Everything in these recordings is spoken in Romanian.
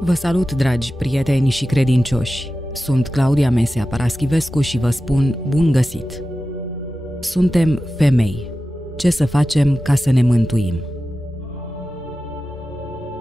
Vă salut, dragi prieteni și credincioși! Sunt Claudia Mesea Paraschivescu și vă spun bun găsit! Suntem femei. Ce să facem ca să ne mântuim?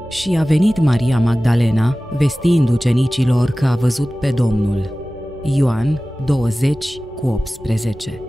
Și a venit Maria Magdalena, vestind ucenicilor că a văzut pe Domnul. Ioan 20 cu 18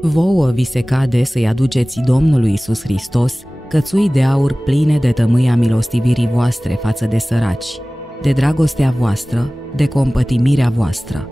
Vouă vi se cade să-i aduceți Domnului Isus Hristos cățui de aur pline de tămâia milostivirii voastre față de săraci, de dragostea voastră, de compătimirea voastră.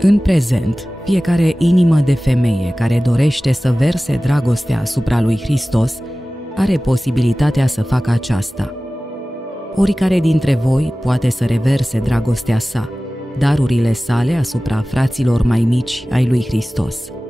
În prezent, fiecare inimă de femeie care dorește să verse dragostea asupra lui Hristos are posibilitatea să facă aceasta. Oricare dintre voi poate să reverse dragostea sa, darurile sale asupra fraților mai mici ai lui Hristos –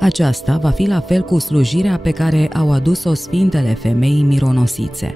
aceasta va fi la fel cu slujirea pe care au adus-o sfintele femei mironosițe.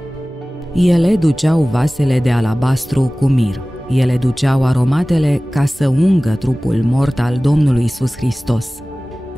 Ele duceau vasele de alabastru cu mir. Ele duceau aromatele ca să ungă trupul mort al Domnului Isus Hristos.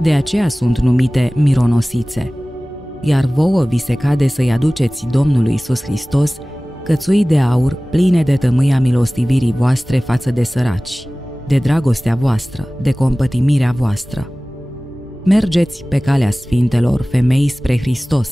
De aceea sunt numite mironosițe. Iar vouă vi se cade să-i aduceți Domnului Isus Hristos cățui de aur pline de tămâia milostivirii voastre față de săraci, de dragostea voastră, de compătimirea voastră Mergeți pe calea sfintelor femei spre Hristos.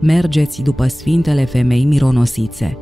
Mergeți după sfintele femei mironosițe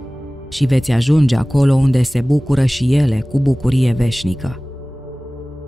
și veți ajunge acolo unde se bucură și ele cu bucurie veșnică.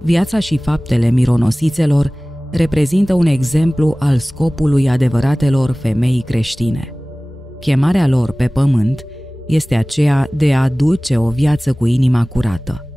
Viața și faptele mironosițelor reprezintă un exemplu al scopului adevăratelor femei creștine. Chemarea lor pe pământ este aceea de a duce o viață cu inima curată.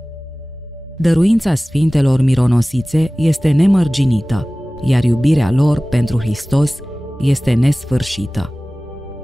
Dăruința sfintelor mironosițe este nemărginită iar iubirea lor pentru Hristos este nesfârșită.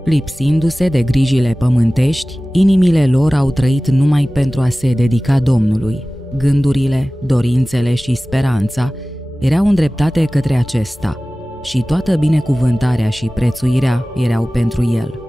Lipsindu-se de grijile pământești, inimile lor au trăit numai pentru a se dedica Domnului. Gândurile, dorințele și speranța erau îndreptate către acesta și toată binecuvântarea și prețuirea erau pentru el.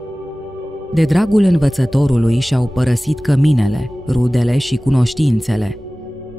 De dragul învățătorului și-au părăsit căminele, rudele și cunoștințele.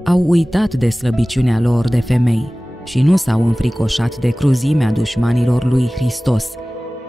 Au uitat de slăbiciunea lor de femei și nu s-au înfricoșat de cruzimea dușmanilor lui Hristos,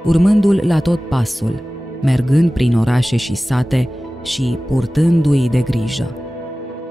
urmându-l la tot pasul, mergând prin orașe și sate și purtându-i de grijă.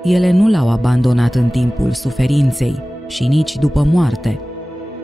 Ele nu l-au abandonat în timpul suferinței și nici după moarte.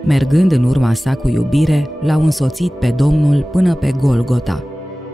Mergând în urma sa cu iubire, l-au însoțit pe Domnul până pe Golgota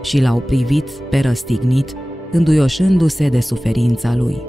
și l-au privit pe răstignit, înduioșându-se de suferința lui.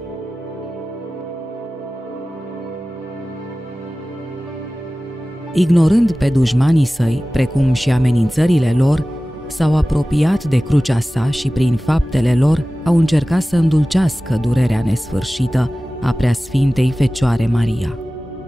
Ignorând pe dușmanii săi, precum și amenințările lor, s-au apropiat de crucea sa și prin faptele lor au încercat să îndulcească durerea nesfârșită a preasfintei Fecioare Maria.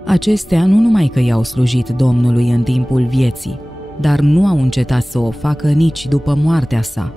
Acestea nu numai că i-au slujit Domnului în timpul vieții, dar nu au încetat să o facă nici după moartea sa.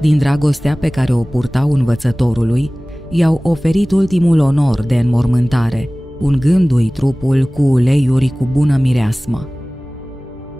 Din dragostea pe care o purtau învățătorului, i-au oferit ultimul onor de înmormântare – ungându-i trupul cu uleiuri cu bună mireasmă.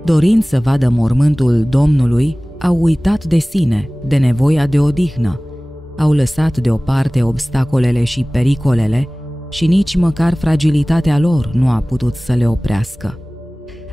Dorind să vadă mormântul Domnului, au uitat de sine, de nevoia de odihnă, au lăsat deoparte obstacolele și pericolele și nici măcar fragilitatea lor nu a putut să le oprească.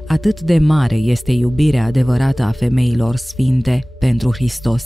Atât de mare este iubirea adevărată a femeilor sfinte pentru Hristos.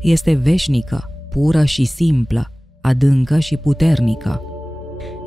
Este veșnică, pură și simplă, adâncă și puternică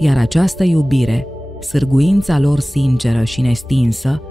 iar această iubire, sârguința lor sinceră și nestinsă,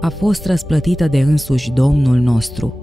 a fost răsplătită de însuși Domnul nostru.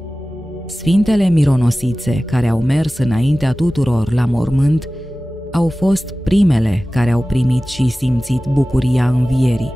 Sfintele mironosițe care au mers înaintea tuturor la mormânt au fost primele care au primit și simțit bucuria învierii.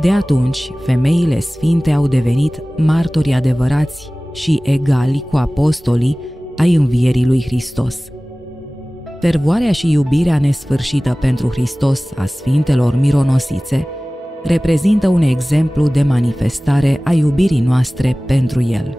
De atunci, femeile sfinte au devenit martori adevărați și egali cu apostolii ai învierii lui Hristos – fervoarea și iubirea nesfârșită pentru Hristos a Sfintelor Mironosițe reprezintă un exemplu de manifestare a iubirii noastre pentru El.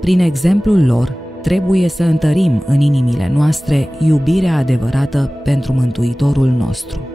Prin exemplul lor, trebuie să întărim în inimile noastre iubirea adevărată pentru Mântuitorul nostru.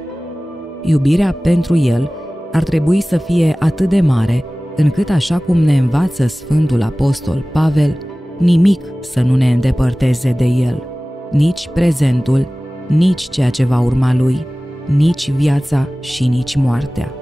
Iubirea pentru El ar trebui să fie atât de mare încât, așa cum ne învață Sfântul Apostol Pavel, nimic să nu ne îndepărteze de El – nici prezentul, nici ceea ce va urma lui, nici viața și nici moartea,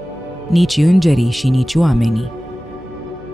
nici îngerii și nici oamenii.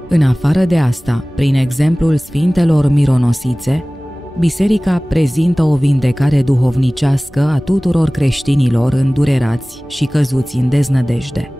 În afară de asta, prin exemplul sfintelor mironosițe, Biserica prezintă o vindecare duhovnicească a tuturor creștinilor îndurerați și căzuți în deznădejde.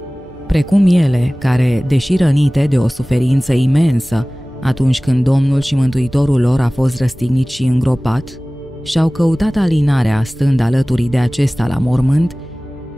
Precum ele, care, deși rănite de o suferință imensă, atunci când Domnul și Mântuitorul lor a fost răstignit și îngropat, și-au căutat alinarea stând alături de acesta la mormânt,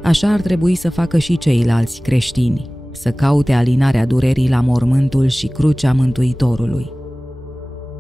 așa ar trebui să facă și ceilalți creștini, să caute alinarea durerii la mormântul și crucea Mântuitorului.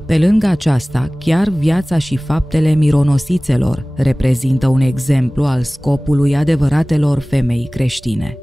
Pe lângă aceasta, chiar viața și faptele mironosițelor reprezintă un exemplu al scopului adevăratelor femei creștine.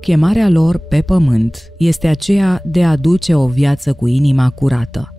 Chemarea lor pe pământ este aceea de a duce o viață cu inima curată.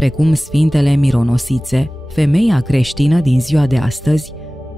Precum sfintele mironosițe, femeia creștină din ziua de astăzi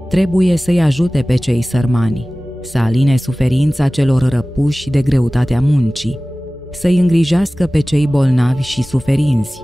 trebuie să-i ajute pe cei sărmani, să aline suferința celor răpuși de greutatea muncii, să-i îngrijească pe cei bolnavi și suferinzi.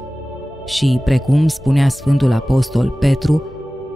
Și, precum spunea Sfântul Apostol Petru,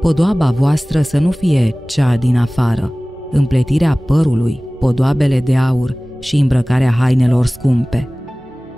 podoaba voastră să nu fie cea din afară, împletirea părului, podoabele de aur și îmbrăcarea hainelor scumpe,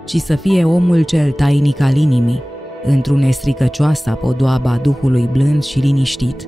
ci să fie omul cel tainic al inimii, într-o nestricăcioasa podoaba Duhului blând și liniștit,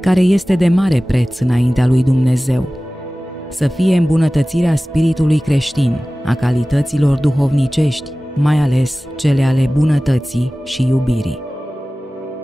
care este de mare preț înaintea lui Dumnezeu. Să fie îmbunătățirea spiritului creștin, a calităților duhovnicești, mai ales cele ale bunătății și iubirii.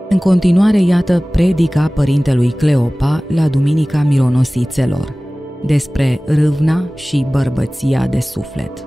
În continuare, iată predica părintelui Cleopa la Duminica Mironosițelor, despre râvna și bărbăția de suflet.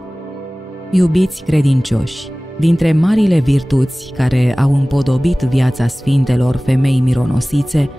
Iubiți credincioși, dintre marile virtuți care au împodobit viața sfintelor femei mironosițe,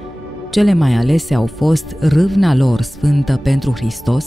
cele mai alese au fost râvna lor sfântă pentru Hristos,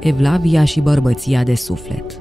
evlavia și bărbăția de suflet.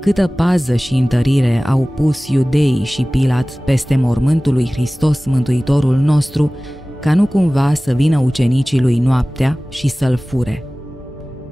Câtă pază și întărire au pus iudeii și Pilat peste mormântul lui Hristos Mântuitorul nostru, ca nu cumva să vină ucenicii lui noaptea și să-l fure.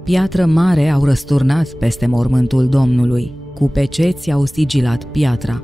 Piatră mare au răsturnat peste mormântul Domnului, cu peceți au sigilat piatra.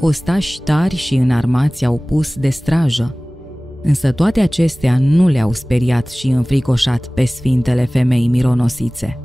Ostași tari și înarmați au pus de strajă. Însă toate acestea nu le-au speriat și înfricoșat pe sfintele femei mironosițe.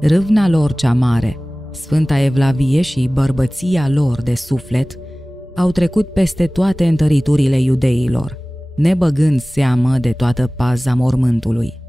Râvna lor cea mare, Sfânta Evlavie și bărbăția lor de suflet au trecut peste toate întăriturile iudeilor, nebăgând seamă de toată paza mormântului.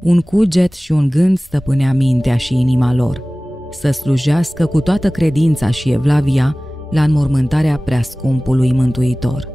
Un cuget și un gând stăpânea mintea și inima lor – să slujească cu toată credința și evlavia la înmormântarea preascumpului Mântuitor.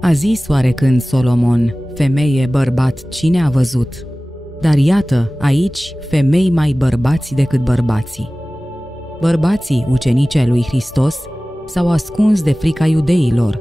A zis oarecând Solomon, femeie, bărbat, cine a văzut? Dar iată, aici, femei mai bărbați decât bărbații. Bărbații, ucenicii lui Hristos, s-au ascuns de frica iudeilor.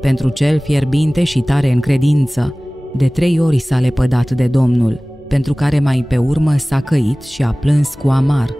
Pentru cel fierbinte și tare în credință, de trei ori s-a lepădat de Domnul – pentru care mai pe urmă s-a căit și a plâns cu amar.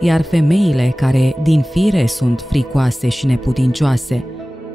Iar femeile care din fire sunt fricoase și neputincioase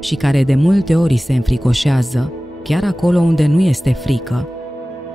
și care de multe ori se înfricoșează, chiar acolo unde nu este frică,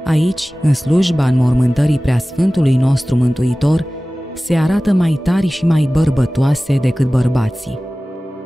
aici, în slujba înmormântării preasfântului nostru Mântuitor, se arată mai tari și mai bărbătoase decât bărbații.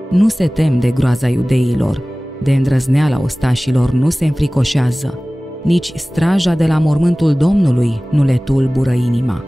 Nu se tem de groaza iudeilor, de îndrăzneala ostașilor nu se înfricoșează, nici straja de la mormântul Domnului nu le tulbură inima.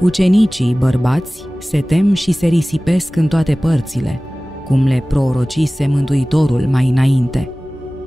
Ucenicii bărbați se tem și se risipesc în toate părțile, cum le prorocise Mântuitorul mai înainte.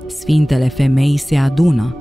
Sfintele femei se adună.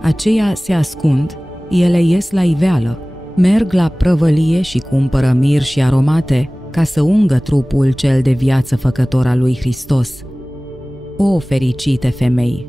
Aceia se ascund, ele ies la iveală, merg la prăvălie și cumpără mir și aromate, ca să ungă trupul cel de viață făcător al lui Hristos. O, fericite femei!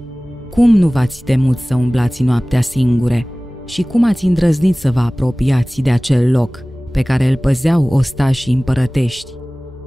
Cum nu v-ați temut să umblați noaptea singure și cum ați îndrăznit să vă apropiați de acel loc pe care îl păzeau ostașii împărătești?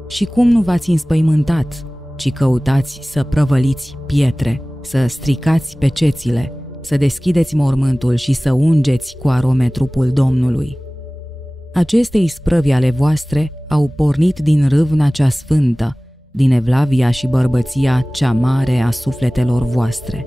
Și cum nu v-ați înspăimântat, ci căutați să prăvăliți pietre, să stricați pecețile, să deschideți mormântul și să ungeți cu arome trupul Domnului? Aceste isprăvi ale voastre au pornit din râvna cea sfântă, din evlavia și bărbăția cea mare a sufletelor voastre.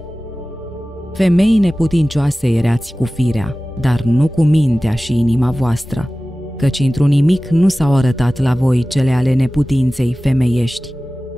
Femei neputincioase erați cu firea, dar nu cu mintea și inima voastră, căci într-un nimic nu s-au arătat la voi cele ale neputinței femeiești,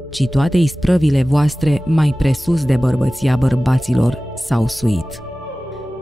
ci toate isprăvile voastre mai presus de bărbăția bărbaților s-au suit.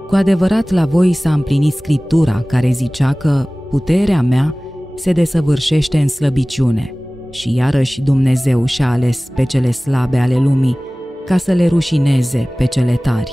Cu adevărat la voi s-a împlinit scriptura care zicea că puterea mea se desăvârșește în slăbiciune și iarăși Dumnezeu și-a ales pe cele slabe ale lumii ca să le rușineze pe cele tari.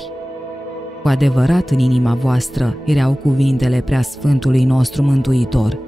Cu adevărat în inima voastră erau cuvintele prea Sfântului nostru Mântuitor,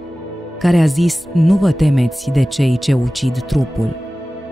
care a zis, nu vă temeți de cei ce ucid trupul,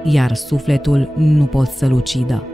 iar sufletul nu pot să-l ucidă.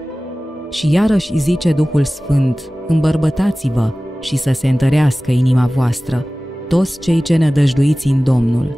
Și iarăși zice Duhul Sfânt, îmbărbătați-vă și să se întărească inima voastră, toți cei ce nădăjduiți în Domnul.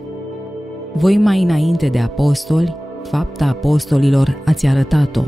Voi mai înainte de apostoli, fapta apostolilor ați arătat-o.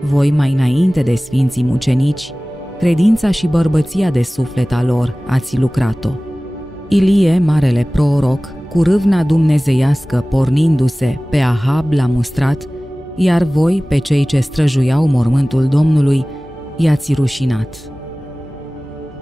Voi mai înainte de sfinții mucenici, credința și bărbăția de suflet a lor ați lucrat-o. Ilie, marele proroc, cu râvna dumnezeiască pornindu-se pe Ahab l-a mustrat, iar voi, pe cei ce străjuiau mormântul Domnului, i-ați rușinat.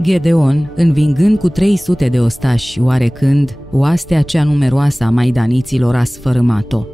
Gedeon, învingând cu 300 de ostași oarecând, oastea cea numeroasă a maidaniților a sfărâmat-o.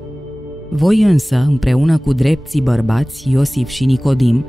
Voi însă, împreună cu drepții bărbați, Iosif și Nicodim,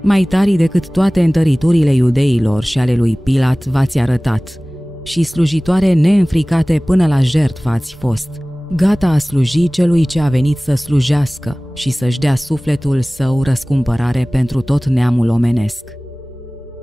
mai tari decât toate întăriturile iudeilor și ale lui Pilat v-ați arătat, și slujitoare neînfricate până la jertfă ați fost, gata a sluji celui ce a venit să slujească și să-și dea sufletul său răscumpărare pentru tot neamul omenesc.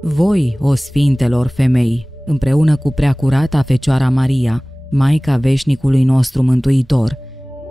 Voi, o sfintelor femei, împreună cu preacurata Fecioara Maria, Maica veșnicului nostru mântuitor,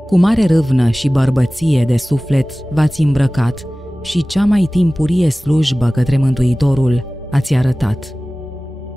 cu mare râvnă și bărbăție de suflet v-ați îmbrăcat și cea mai timpurie slujbă către Mântuitorul ați arătat.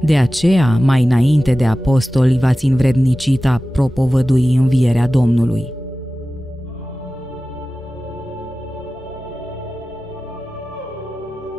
De aceea, mai înainte de apostoli, v-ați învrednicit a propovădui învierea Domnului.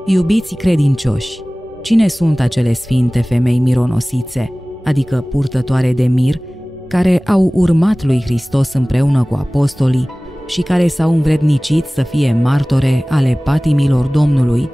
Iubiți credincioși, cine sunt acele sfinte femei mironosițe, adică purtătoare de mir, care au urmat lui Hristos împreună cu apostolii și care s-au învrednicit să fie martore ale patimilor Domnului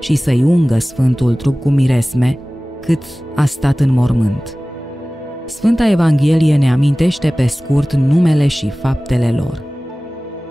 și să-i ungă Sfântul trup cu miresme, cât a stat în mormânt. Sfânta Evanghelie ne amintește pe scurt numele și faptele lor.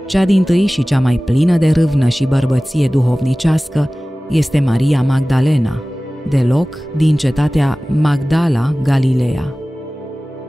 Cea din tâi și cea mai plină de râvnă și bărbăție duhovnicească este Maria Magdalena, deloc din cetatea Magdala, Galileea.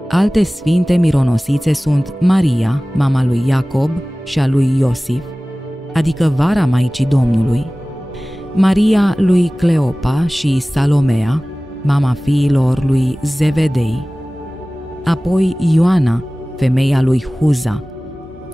Alte sfinte mironosițe sunt Maria, mama lui Iacob și a lui Iosif, adică vara Maicii Domnului, Maria lui Cleopa și Salomea, mama fiilor lui Zevedei, apoi Ioana, femeia lui Huza,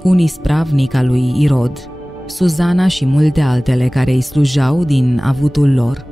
un ispravnic al lui Irod, Suzana și multe altele care îi slujau din avutul lor.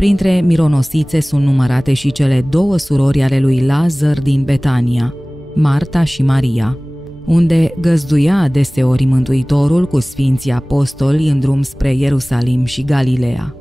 Printre mironosițe sunt numărate și cele două surori ale lui Lazar din Betania, Marta și Maria, unde găzduia adeseori Mântuitorul cu sfinții apostoli în drum spre Ierusalim și Galileea.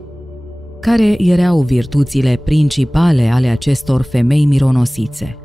Care erau virtuțile principale ale acestor femei mironosițe?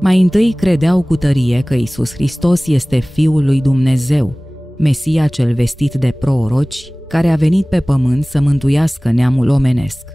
Mai întâi credeau cu tărie că Isus Hristos este Fiul lui Dumnezeu, Mesia cel vestit de proroci, care a venit pe pământ să mântuiască neamul omenesc.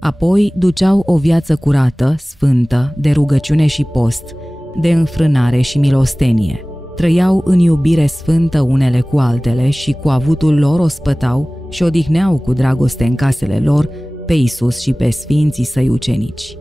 Apoi duceau o viață curată, sfântă, de rugăciune și post, de înfrânare și milostenie. Trăiau în iubire sfântă unele cu altele și cu avutul lor o spătau și odihneau cu dragoste în casele lor pe Isus și pe sfinții săi ucenici.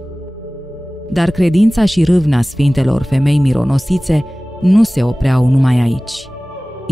Dar credința și râvna sfintelor femei mironosițe nu se opreau numai aici.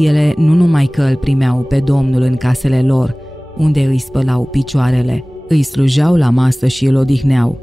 Ele nu numai că îl primeau pe Domnul în casele lor, unde îi spălau picioarele, îi slujeau la masă și îl odihneau,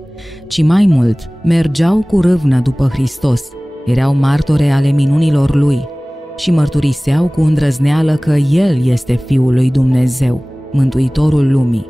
ci mai mult mergeau cu râvnă după Hristos, erau martore ale minunilor lui și mărturiseau cu îndrăzneală că El este Fiul lui Dumnezeu, Mântuitorul lumii.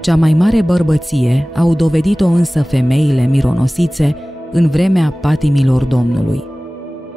Cea mai mare bărbăție au dovedit-o însă femeile mironosițe în vremea patimilor Domnului.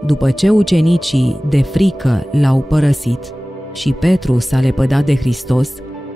După ce ucenicii de frică l-au părăsit și Petru s-a lepădat de Hristos,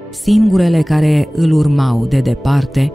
singurele care îl urmau de departe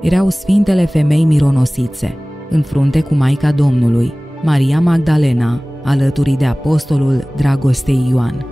erau sfintele femei mironosițe, în frunte cu Maica Domnului, Maria Magdalena, alături de apostolul dragostei Ioan.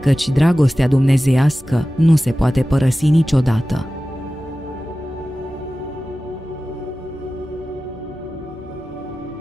Căci dragostea dumnezeiască nu se poate părăsi niciodată.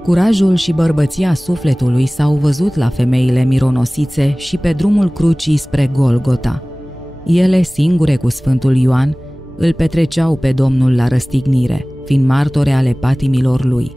Curajul și bărbăția sufletului s-au văzut la femeile mironosițe și pe drumul crucii spre Golgota. Ele, singure cu Sfântul Ioan, îl petreceau pe Domnul la răstignire, fiind martore ale patimilor lui.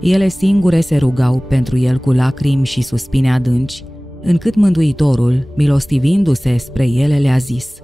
Ele singure se rugau pentru el cu lacrimi și suspine adânci, încât Mântuitorul, milostivindu-se spre ele, le-a zis,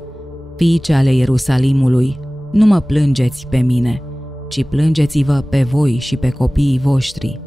Fiice ale Ierusalimului, nu mă plângeți pe mine, ci plângeți-vă pe voi și pe copiii voștri,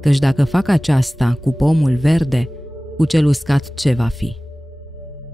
căci dacă fac aceasta cu pomul verde, cu cel uscat ce va fi?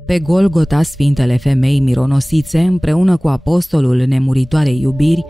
Pe Golgota Sfintele Femei mironosițe, împreună cu apostolul nemuritoarei iubiri,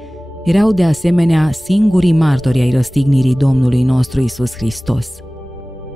erau de asemenea singurii martori ai răstignirii Domnului nostru Isus Hristos.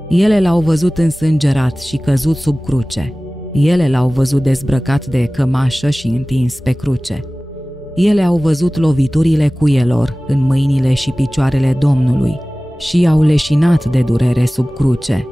Ele l-au văzut însângerat și căzut sub cruce. Ele l-au văzut dezbrăcat de cămașă și întins pe cruce. Ele au văzut loviturile cuielor în mâinile și picioarele Domnului și au leșinat de durere sub cruce.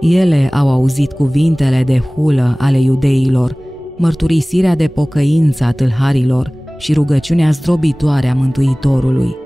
Ele au auzit cuvintele de hulă ale iudeilor, mărturisirea de pocăință a tâlharilor și rugăciunea zdrobitoare a Mântuitorului.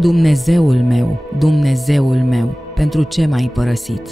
Dumnezeul meu, Dumnezeul meu, pentru ce m-ai părăsit?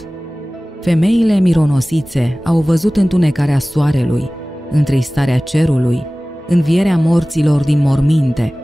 Femeile mironosițe au văzut întunecarea soarelui, întristarea cerului, învierea morților din morminte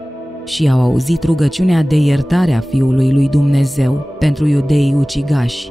și au auzit rugăciunea de iertare a Fiului lui Dumnezeu pentru iudeii ucigași.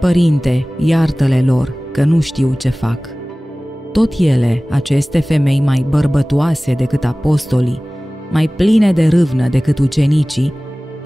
Părinte, iartă-le lor, că nu știu ce fac. Tot ele, aceste femei mai bărbătoase decât apostolii, mai pline de râvnă decât ucenicii,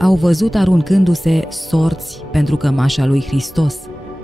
au văzut aruncându-se sorți pentru cămașa lui Hristos,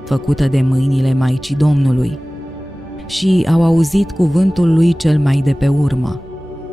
făcută de mâinile Maicii Domnului. Și au auzit cuvântul lui cel mai de pe urmă,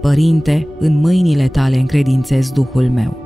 Părinte, în mâinile tale încredințez Duhul meu.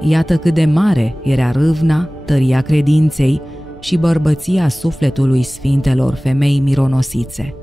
Iată cât de mare era râvna, tăria credinței și bărbăția sufletului sfintelor femei mironosițe.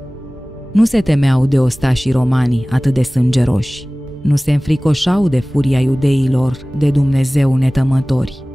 Nu se temeau de ostașii romani atât de sângeroși, nu se înfricoșau de furia iudeilor, de Dumnezeu netămători,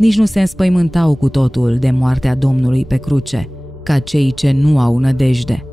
nici nu se înspăimântau cu totul de moartea Domnului pe cruce, ca cei ce nu au nădejde.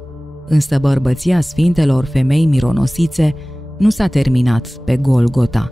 Însă bărbăția sfintelor femei mironosițe nu s-a terminat pe Golgota.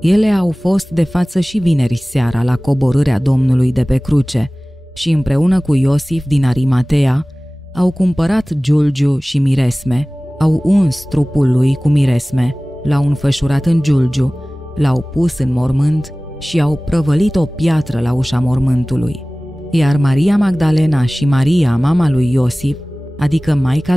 Ele au fost de față și vineri seara la coborârea Domnului de pe cruce și împreună cu Iosif din Arimatea au cumpărat giulgiu și miresme, au uns trupul lui cu miresme, l-au înfășurat în giulgiu, l-au pus în mormânt și au prăvălit o piatră la ușa mormântului. Iar Maria Magdalena și Maria, mama lui Iosif, adică Maica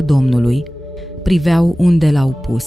Domnului, priveau unde l-au pus.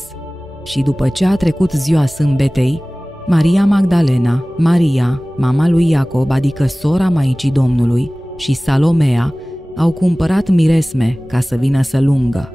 Și după ce a trecut ziua sâmbetei, Maria Magdalena, Maria, mama lui Iacob, adică sora Maicii Domnului, și Salomea au cumpărat miresme ca să vină să lungă.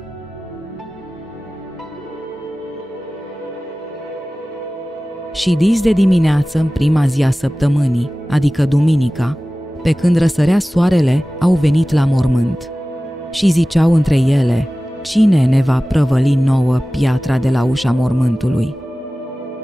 Și dis de dimineață, în prima zi a săptămânii, adică duminica, pe când răsărea soarele, au venit la mormânt. Și ziceau între ele, cine ne va prăvăli nouă piatra de la ușa mormântului?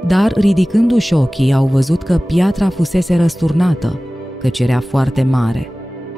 Dar, ridicându-și ochii, au văzut că piatra fusese răsturnată, căci era foarte mare.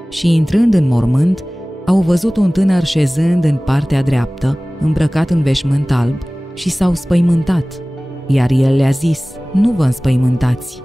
Și intrând în mormânt, au văzut un tânăr șezând în partea dreaptă, îmbrăcat în veșmânt alb, și s-au spăimântat. Iar el le-a zis, nu vă înspăimântați.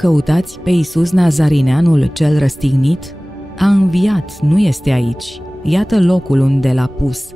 Căutați pe Iisus Nazarineanul cel răstignit? A înviat, nu este aici. Iată locul unde l-a pus.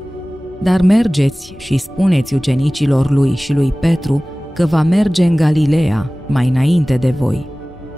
Dar mergeți și spuneți ucenicilor lui și lui Petru că va merge în Galileea, mai înainte de voi.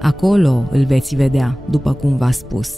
Acolo îl veți vedea, după cum v-a spus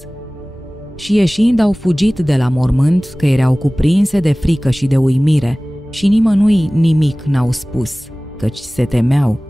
și ieșind au fugit de la mormânt că erau cuprinse de frică și de uimire și nimănui nimic n-au spus, căci se temeau.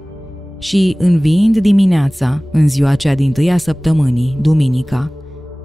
Și înviind dimineața, în ziua cea din tâia săptămânii, duminica,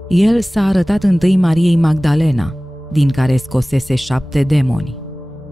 el s-a arătat întâi Mariei Magdalena, din care scosese șapte demoni.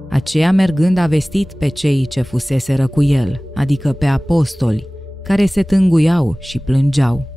Aceea mergând a vestit pe cei ce fuseseră cu el, adică pe apostoli, care se tânguiau și plângeau.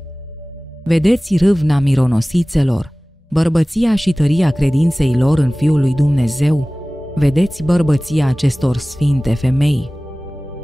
Vedeți râvna mironosițelor, bărbăția și tăria credinței lor în Fiul lui Dumnezeu? Vedeți bărbăția acestor sfinte femei?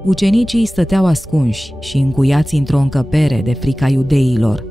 Ucenicii stăteau ascunși și încuiați într-o încăpere de frica iudeilor,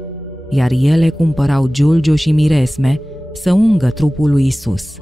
iar ele cumpărau giulgiu și miresme să ungă trupul lui Isus.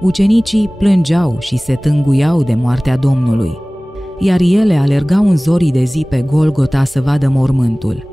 Ucenicii plângeau și se tânguiau de moartea Domnului, iar ele alergau în zorii de zi pe Golgota să vadă mormântul –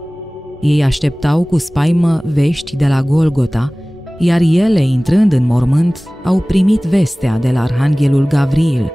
ei așteptau cu spaimă vești de la Golgota, iar ele, intrând în mormânt, au primit vestea de la Arhanghelul Gavril,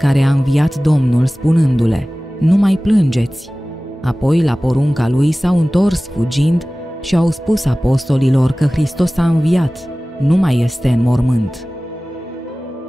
care a înviat Domnul spunându-le, nu mai plângeți. Apoi, la porunca lui, s-au întors fugind și au spus apostolilor că Hristos a înviat, nu mai este în mormânt.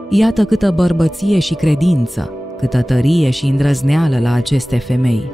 Iată câtă bărbăție și credință, câtă tărie și îndrăzneală la aceste femei.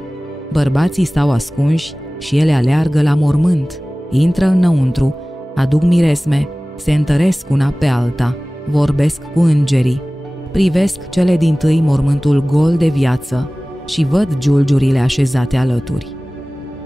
Bărbații stau ascunși și ele aleargă la mormânt, intră înăuntru, aduc miresme, se întăresc una pe alta, vorbesc cu îngerii, privesc cele din tâi mormântul gol de viață și văd giulgiurile așezate alături.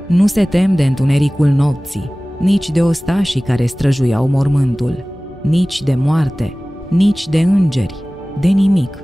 Nu se tem de întunericul nopții, nici de ostașii care străjuiau mormântul, nici de moarte, nici de îngeri, de nimic.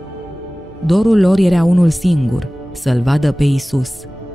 Dorul lor era unul singur, să-l vadă pe Isus,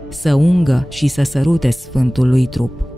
să ungă și să sărute sfântul lui trup.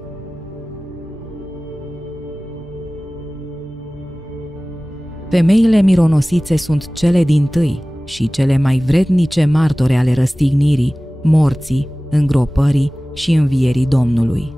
Femeile mironosițe sunt cele din tâi și cele mai vrednice martore ale răstignirii, morții, îngropării și învierii Domnului.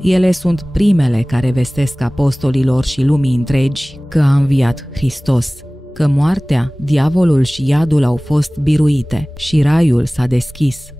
Ele sunt primele care vestesc apostolilor și lumii întregi că a înviat Hristos, că moartea, diavolul și iadul au fost biruite și raiul s-a deschis.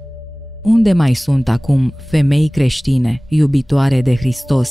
Unde mai sunt acum femei creștine, iubitoare de Hristos,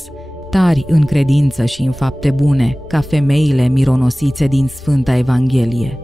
tari în credință și în fapte bune, ca femeile mironosițe din Sfânta Evanghelie?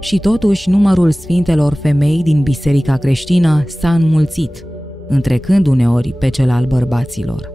Și totuși numărul sfintelor femei din biserica creștină s-a înmulțit, întrecând uneori pe cel al bărbaților.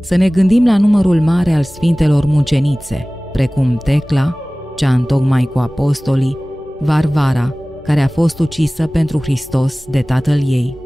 Să ne gândim la numărul mare al sfintelor mucenițe, precum Tecla, cea întocmai cu apostolii, Varvara, care a fost ucisă pentru Hristos de tatăl ei,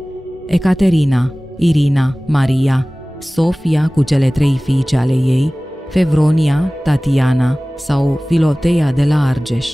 Ecaterina, Irina, Maria, Sofia cu cele trei fiice ale ei, Fevronia, Tatiana sau Filoteia de la Argeș.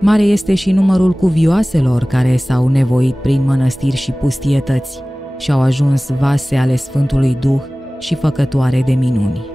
Mare este și numărul cuvioaselor care s-au nevoit prin mănăstiri și pustietăți și au ajuns vase ale Sfântului Duh și făcătoare de minuni.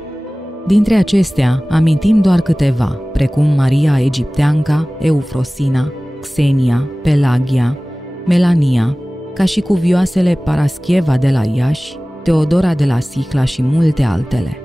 Dintre acestea amintim doar câteva, precum Maria Egipteanca, Eufrosina, Xenia, Pelagia, Melania, ca și cuvioasele Parascheva de la Iași, Teodora de la Sihla și multe altele.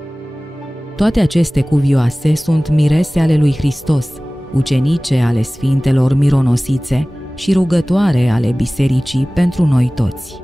Toate aceste cuvioase sunt mirese ale lui Hristos, ucenice ale sfintelor mironosițe și rugătoare ale bisericii pentru noi toți.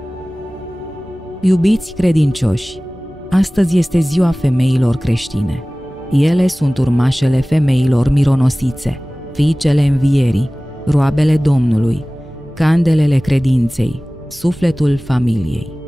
Iubiți credincioși, astăzi este ziua femeilor creștine. Ele sunt urmașele femeilor mironosițe, fiicele învierii, roabele Domnului, candelele credinței, sufletul familiei.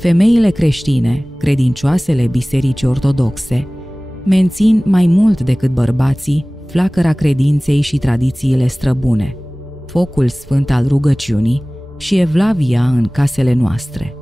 Femeile creștine, credincioasele bisericii ortodoxe, mențin mai mult decât bărbații flacăra credinței și tradițiile străbune, focul sfânt al rugăciunii și evlavia în casele noastre.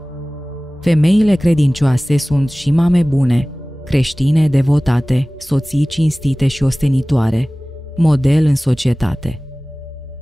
Femeile credincioase sunt și mame bune, creștine devotate, soții cinstite și ostenitoare, model în societate –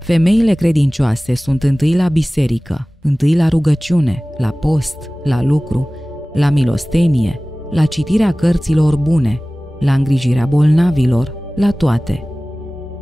Femeile credincioase sunt întâi la biserică, întâi la rugăciune, la post, la lucru, la milostenie, la citirea cărților bune, la îngrijirea bolnavilor, la toate.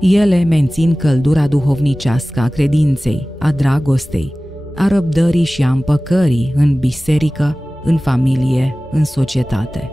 Ele mențin căldura duhovnicească a credinței, a dragostei, a răbdării și a împăcării în biserică, în familie, în societate.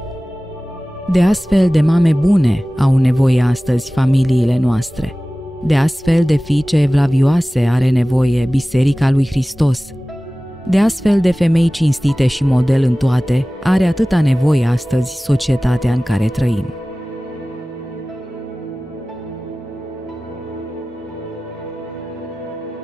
De astfel de mame bune au nevoie astăzi familiile noastre – de astfel de fiice evlavioase are nevoie Biserica lui Hristos. De astfel de femei cinstite și model în toate are atâta nevoie astăzi societatea în care trăim.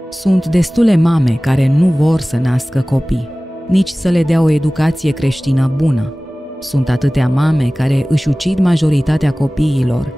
Sunt destule mame care nu vor să nască copii, nici să le dea o educație creștină bună. Sunt atâtea mame care își ucid majoritatea copiilor,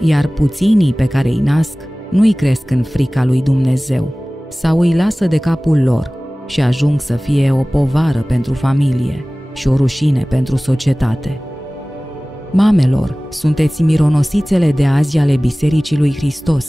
iar puținii pe care îi nasc nu-i cresc în frica lui Dumnezeu sau îi lasă de capul lor și ajung să fie o povară pentru familie și o rușine pentru societate. Mamelor, sunteți mironosițele de azi ale Bisericii lui Hristos.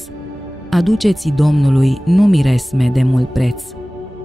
Aduceți Domnului nu miresme de mult preț,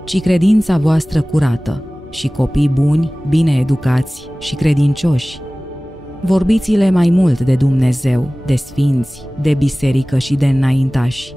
ci credința voastră curată și copii buni, bine educați și credincioși, Vorbiți-le mai mult de Dumnezeu, de sfinți, de biserică și de înaintași.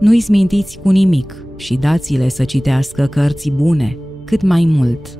Nu-i smintiți cu nimic și dați-le să citească cărți bune, cât mai mult.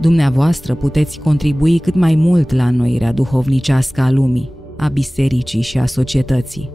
Dumneavoastră puteți contribui cât mai mult la înnoirea duhovnicească a lumii, a bisericii și a societății.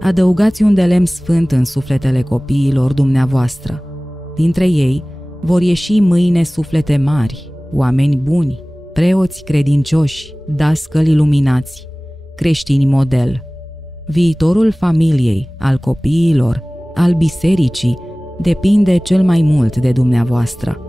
Adăugați un de lemn sfânt în sufletele copiilor dumneavoastră. Dintre ei vor ieși mâine suflete mari, oameni buni, preoți credincioși, dascăli iluminați, creștini model. Viitorul familiei, al copiilor, al bisericii, depinde cel mai mult de dumneavoastră.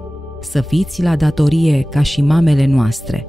Să fiți la datorie ca și mamele noastre.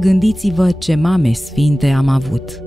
Gândiți-vă ce mame sfinte am avut.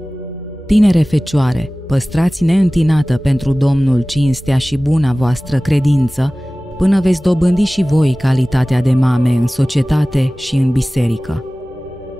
Tinere fecioare, păstrați neîntinată pentru Domnul cinstea și buna voastră credință, până veți dobândi și voi calitatea de mame în societate și în biserică.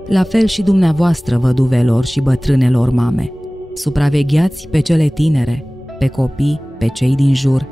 La fel și dumneavoastră, văduvelor și bătrânelor mame. Supravegheați pe cele tinere, pe copii, pe cei din jur.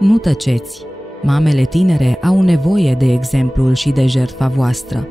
Nu tăceți. Mamele tinere au nevoie de exemplul și de jertfa voastră.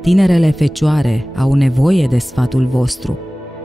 Tinerele fecioare au nevoie de sfatul vostru,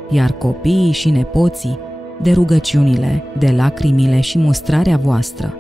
iar copiii și nepoții de rugăciunile, de lacrimile și mustrarea voastră.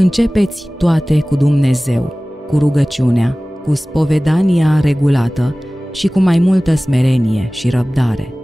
Începeți toate cu Dumnezeu, cu rugăciunea, cu spovedania regulată și cu mai multă smerenie și răbdare.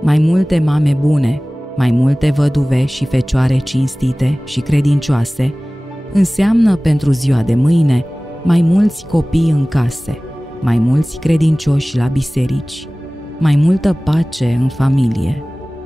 Mai multe mame bune, mai multe văduve și fecioare cinstite și credincioase, înseamnă pentru ziua de mâine mai mulți copii în case, mai mulți credincioși la biserici, mai multă pace în familie,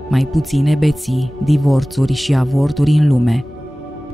mai puține beții, divorțuri și avorturi în lume,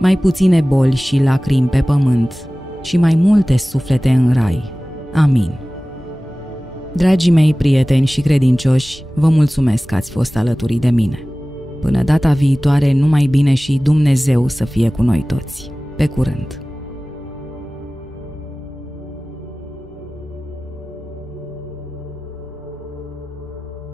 mai puține boli și lacrimi pe pământ și mai multe suflete în rai. Amin. Dragii mei prieteni și credincioși, vă mulțumesc că ați fost alături de mine. Până data viitoare, numai bine și Dumnezeu să fie cu noi toți. Pe curând!